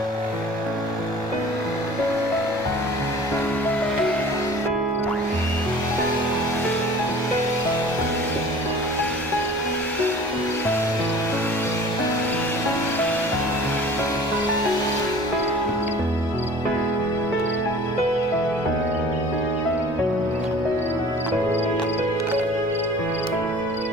Bye.